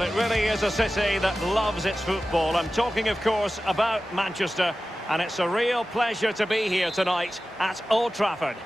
Well, it really is a city that loves its football. I'm talking, of course, about Manchester, and it's a real pleasure to be here tonight at Old Trafford.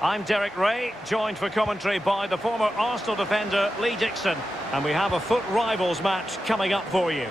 I'm Derek Ray, joined for commentary by the former Arsenal defender Lee Dixon, and we have a foot rivals match coming up for you.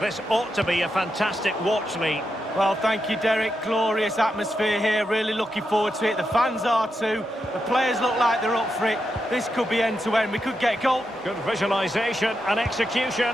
This ought to be a fantastic watch, Lee. Well, thank you, Derek. Glorious atmosphere here. Really looking forward to it. The fans are too. The players look like they're up for it. This could be end-to-end. -end. We could get a goal. Good visualisation and execution.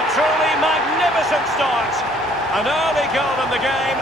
A truly magnificent start. An early goal in the game.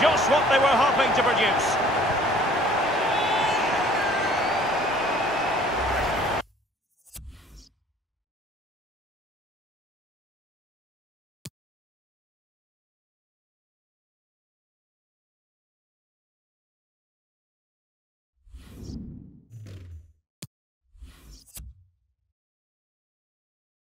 Just what they were hoping to produce.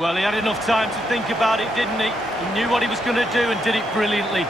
Well, he had enough time to think about it, didn't he? He knew what he was going to do and did it brilliantly.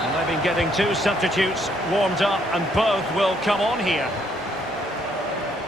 And they've been getting two substitutes warmed up, and both will come on here.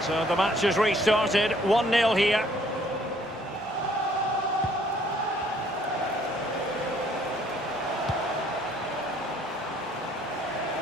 So the match has restarted, 1-0 here.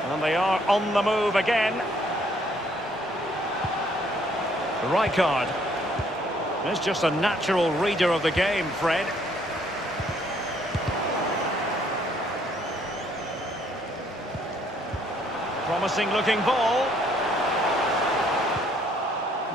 And they are on the move again. Rijkaard. There's just a natural reader of the game, Fred. Promising looking ball.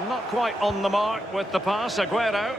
Not quite on the mark with the pass, Aguero.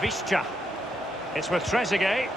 Visca. It's with Trezeguet.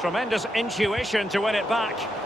Tremendous intuition to win it back.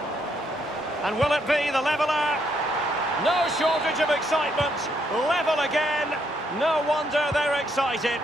And will it be the leveller? No shortage of excitement. Level again. No wonder they're excited.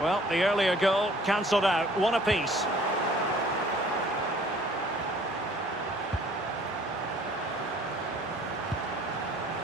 Well, the earlier goal cancelled out. One apiece.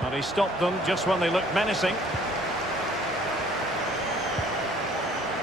But he stopped them just when they looked menacing.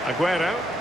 Aguero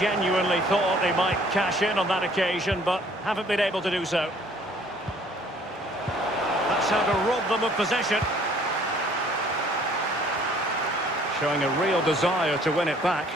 genuinely thought they might cash in on that occasion, but haven't been able to do so. That's how to rob them of possession. Showing a real desire to win it back.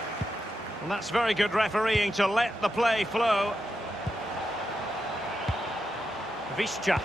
And that's very good refereeing to let the play flow. Visca.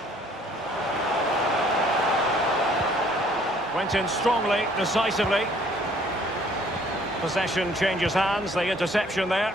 Went in strongly, decisively. Possession changes hands, the interception there.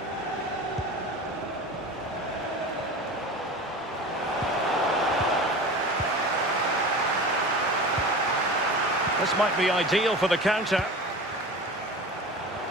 This might be ideal for the counter.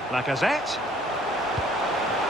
Lacazette.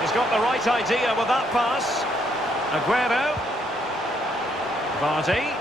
He's got the right idea with that pass. Aguero. Vardy.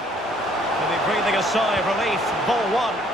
Maybe breathing a sigh of relief. Ball one.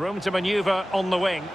Room to manoeuvre on the wing.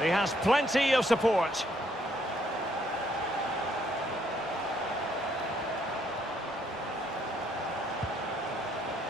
He has plenty of support.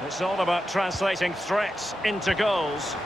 It's all about translating threats into goals.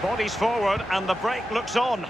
Bodies forward and the break looks on.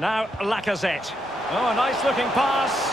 Now Lacazette. Oh, a nice looking pass.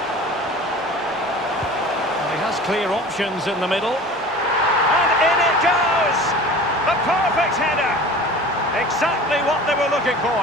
He has clear options in the middle goes! The perfect header! Exactly what they were looking for.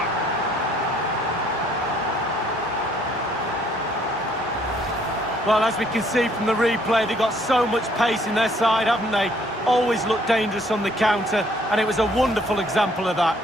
Well, as we can see from the replay, they've got so much pace in their side, haven't they? Always look dangerous on the counter, and it was a wonderful example of that.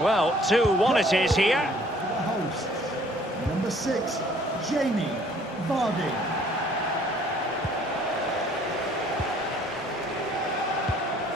Well, 2-1 it is here number six, Jamie Vardy.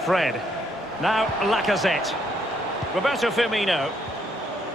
Fred. Now Lacazette. Roberto Firmino.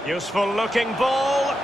Useful looking ball.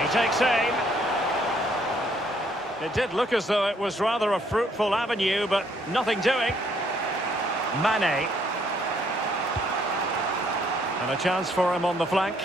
He takes aim. It did look as though it was rather a fruitful avenue, but nothing doing. Mane. And a chance for him on the flank.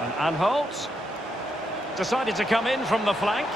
And Anholt. Decided to come in from the flank.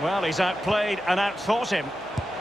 Well, he's outplayed and outthought him.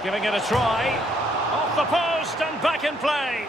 Giving it a try. Off the post and back in play.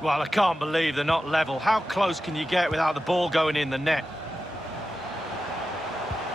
Well, I can't believe they're not level. How close can you get without the ball going in the net?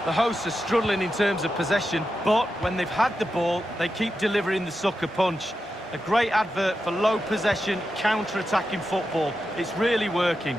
The hosts are struggling in terms of possession, but when they've had the ball, they keep delivering the sucker punch. A great advert for low possession, counter-attacking football. It's really working.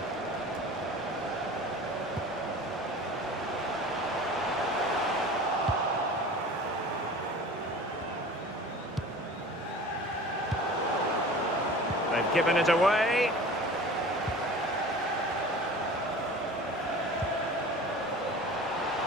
They've given it away.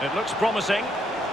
It looks promising.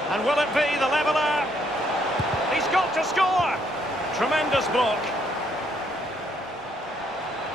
And will it be the leveller? He's got to score! Tremendous block.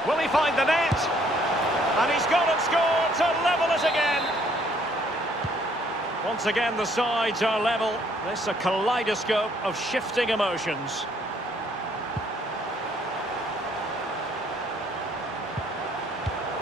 Will he find the net? And he's got it scored to level it again. Once again, the sides are level. This is a kaleidoscope of shifting emotions.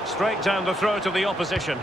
Straight down the throat of the opposition.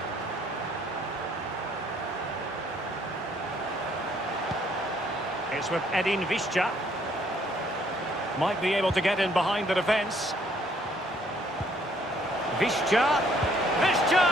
It's with Edin Visca. Might be able to get in behind the defence. Visca. Visca!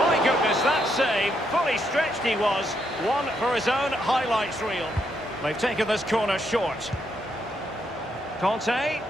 My goodness, that save. Fully stretched he was. One for his own highlights reel. They've taken this corner short. Conte.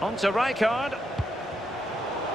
On to Rijkaard.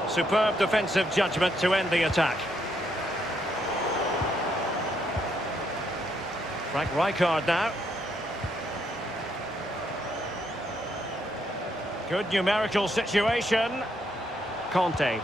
Superb defensive judgment to end the attack. Frank Rijkaard now. Good numerical situation. Conte.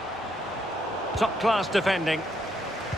Top-class defending.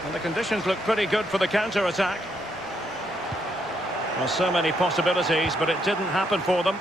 And the conditions look pretty good for the counter-attack. Well, so many possibilities, but it didn't happen for them.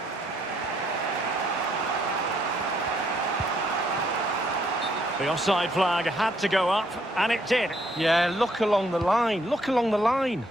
The offside flag had to go up, and it did. Yeah, look along the line. Look along the line.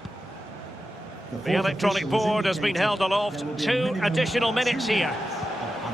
The electronic board has been held aloft. Two additional minutes here.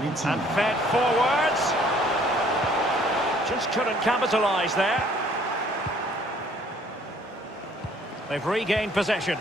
And fed forwards. Just couldn't capitalise there. They've regained possession.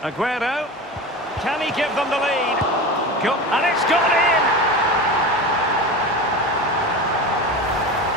Aguero. Can he give them the lead? Go and it's gone in!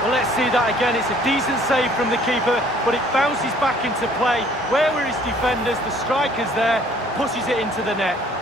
Well, let's see that again. It's a decent save from the keeper, but it bounces back into play. Where were his defenders? The striker's there, pushes it into the net.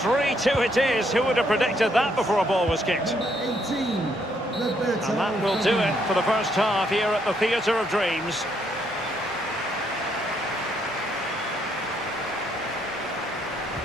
3-2 it is. Who would have predicted that before a ball was kicked? 18, And that will do it for the first half here at the Theatre of Dreams.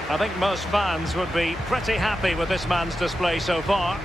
I think most fans would be pretty happy with this man's display so far.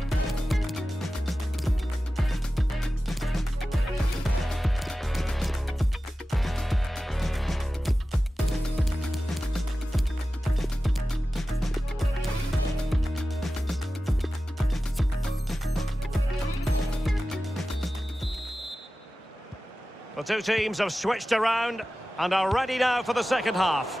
Two teams have switched around and are ready now for the second half.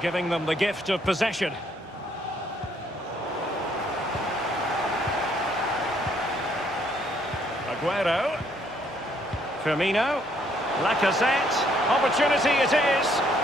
Giving them the gift of possession. Aguero. Firmino. Lacazette. Opportunity it is.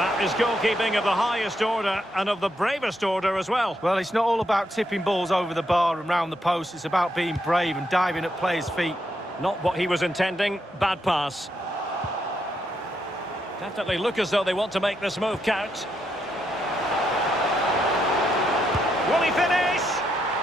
That is goalkeeping of the highest order and of the bravest order as well. Well, it's not all about tipping balls over the bar and round the post. It's about being brave and diving at players' feet. Not what he was intending. Bad pass. Definitely look as though they want to make this move count. Will he finish?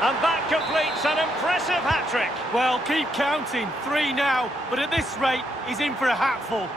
And that completes an impressive hat-trick. Well, keep counting. Three now, but at this rate, he's in for a hatful.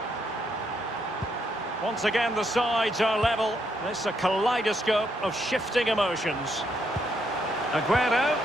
Once again, the sides are level. This is a kaleidoscope of shifting emotions. Aguero.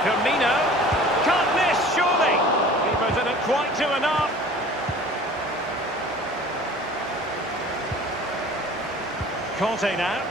Firmino. Can't miss, surely. Keeper didn't quite do enough. Conte now.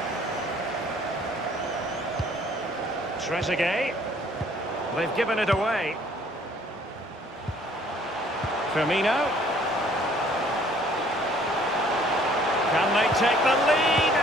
Trezeguet. They've given it away. Firmino. They take the lead?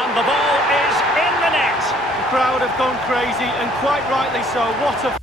And the ball is in the net. The crowd have gone crazy, and quite rightly so. What a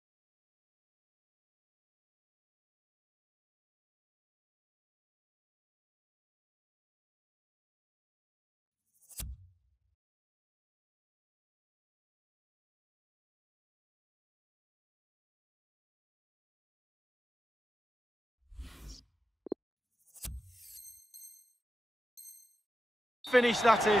finish that is.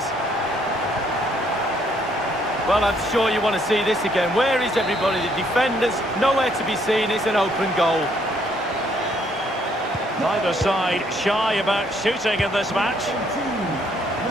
Well, I'm sure you want to see this again. Where is everybody? The defenders, nowhere to be seen. It's an open goal. Neither side shy about shooting in this match. 18,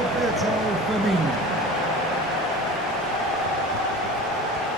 Roberto Firmino.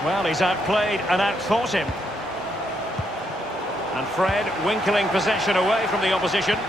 Well, he's outplayed and outthought him. And Fred winkling possession away from the opposition.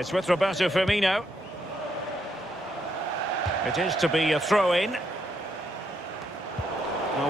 It's with Roberto Firmino. It is to be a throw-in. Now,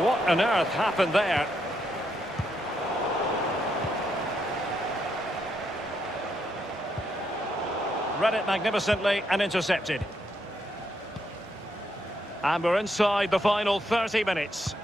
what on earth happened there? Read it magnificently and intercepted. And we're inside the final 30 minutes.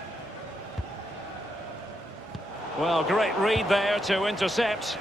Well, great read there to intercept.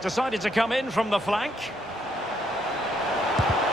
Decided to come in from the flank.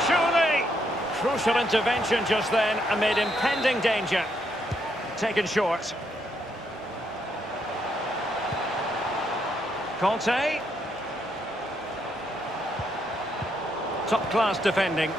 Surely! Crucial intervention just then amid impending danger. Taken short. Conte. Top-class defending.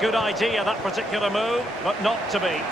Good idea, that particular move, but not to be.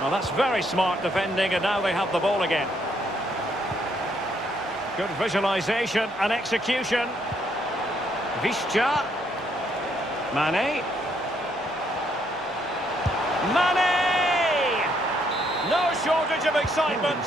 Well, that's very smart defending, and now they have the ball again. Good visualisation and execution. Visca. Mane. Mane! No shortage of excitement.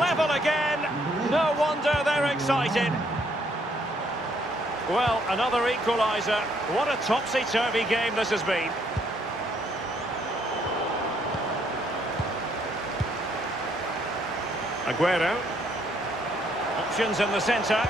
Level again. No wonder they're excited. Well, another equaliser. What a topsy-turvy game this has been. Aguero. Options in the centre.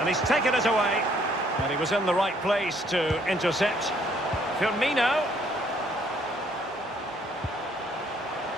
And he's taken it away. And he was in the right place to intercept. Firmino.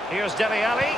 Here's Dele Alli.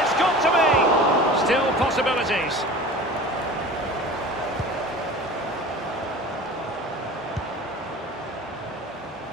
It's got to be. Still possibilities.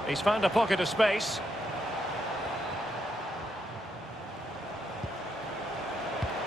He's found a pocket of space.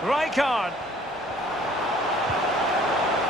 Rijkaard.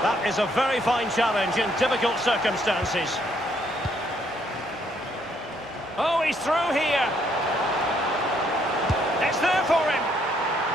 That is a very fine challenge in difficult circumstances. Oh, he's through here. It's there for him.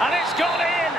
And it's gone in.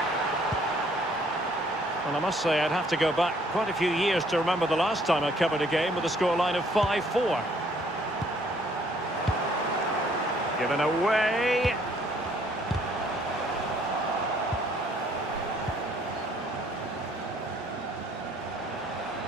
Well, I must say, I'd have to go back quite a few years to remember the last time I covered a game with a scoreline of 5-4. Given away.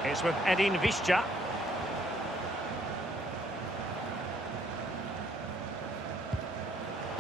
It's with Edin Visca.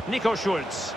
Nico Schulz.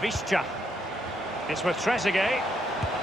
Visca. It's with Trezeguet.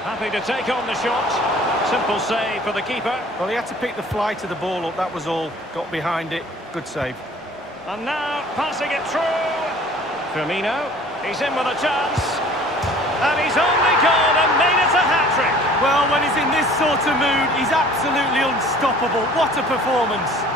Happy to take on the shot. Simple save for the keeper. Well, he had to pick the fly to the ball up, that was all. Got behind it. Good save. And now passing it through. Firmino. He's in with a chance. And he's only gone and made it a hat-trick! Well, when he's in this sort of mood, he's absolutely unstoppable. What a performance!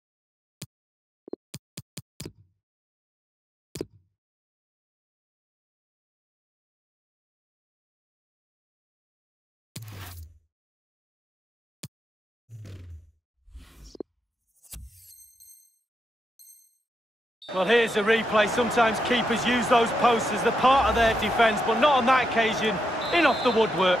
Well, here's a replay. Sometimes keepers use those posts as the part of their defence, but not on that occasion. In off the woodwork.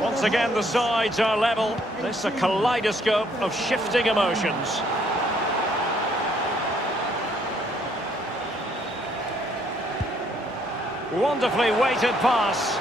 Once again, the sides are level. This is a kaleidoscope of shifting emotions. Wonderfully weighted pass.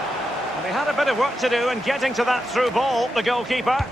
And they had a bit of work to do in getting to that through ball, the goalkeeper.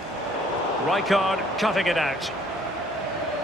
Rijkaard cutting it out.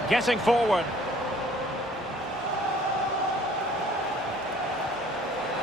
Getting forward.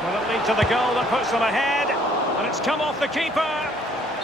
Will it lead to the goal that puts them ahead? And it's come off the keeper.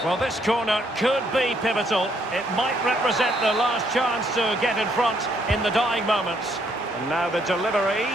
Well, this corner could be pivotal. It might represent the last chance to get in front in the dying moments. And now the delivery.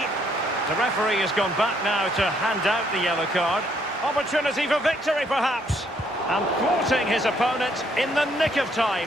The referee has gone back now to hand out the yellow card. Opportunity for victory, perhaps. And thwarting his opponent in the nick of time.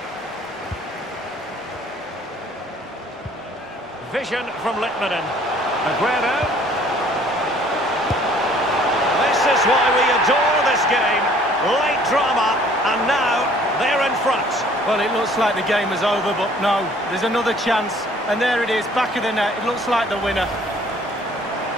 Vision from Litmanen. Aguero. This is why we adore this game. Late drama, and now they're in front. Well, it looks like the game is over, but no, there's another chance. And there it is, back of the net. It looks like the winner.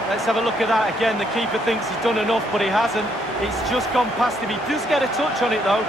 Let's have a look at that again. The keeper thinks he's done enough, but he hasn't. It's just gone past him. He does get a touch on it, though.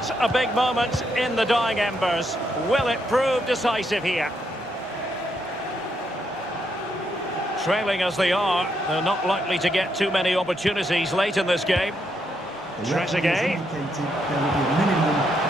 What a big moment in the dying embers. Will it prove decisive here? Trailing as they are, they're not likely to get too many opportunities late in this game. Trezeguet.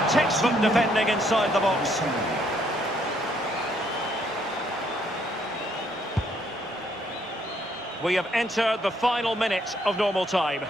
Textbook defending inside the box. We have entered the final minute of normal time.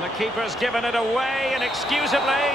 And the keeper's given it away inexcusably.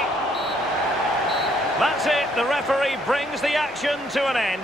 That's it, the referee brings the action to an end.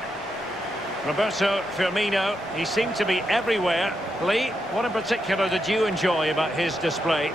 Roberto Firmino, he seemed to be everywhere. Lee, what in particular did you enjoy about his display?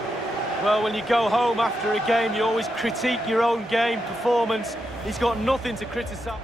Well, when you go home after a game, you always critique your own game performance. He's got nothing to criticise.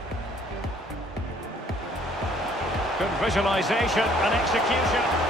Good visualisation and execution.